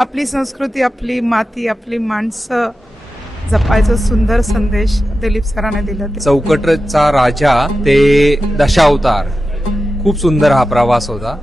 आपली संस्कृती आपली माती आपली माणसं जपायचा सुंदर संदेश दिलीप सरांनी दिला ते. चौकटचा राजा ते दशावतार. खूप सुंदर हा प्रवास होता.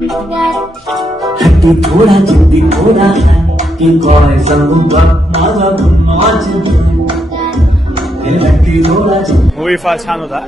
मूवी फार छान होता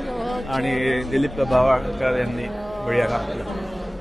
आणि दिलीप प्रभावळकर यांनी बढिया काम केलं.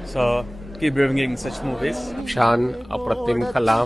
So keep bringing such movies छान अप्रतिम कला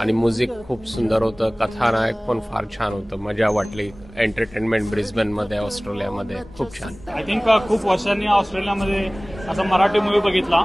आणि म्युझिक खूप सुंदर होतं. कथानायक पण फार छान होतं. मजा वाटली. एंटरटेनमेंट ब्रिस्बेन मध्ये ऑस्ट्रेलियामध्ये खूप छान. आय थिंक खूप वर्षांनी ऑस्ट्रेलियामध्ये असा मराठी मूवी बघितला.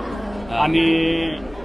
आणि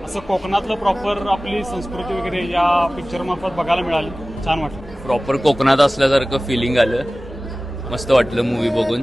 असं कोकणातलं प्रॉपर आपली संस्कृती वगैरे या पिक्चर मार्फत बघायला मिळाली. छान वाटलं. प्रॉपर कोकणात असल्यासारखं फिलिंग आलं. मस्त वाटलं मूवी बघून.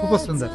खूपच सुंदर.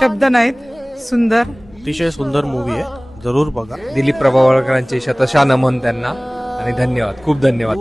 शब्द नाहीत. सुंदर. अतिशय सुंदर मूवी आहे. जरूर बघा. दिलीप प्रभावळकरांचे शतशा नमन त्यांना. आणि धन्यवाद. खूप धन्यवाद.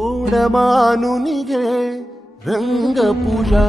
मानून घे रंग पूजा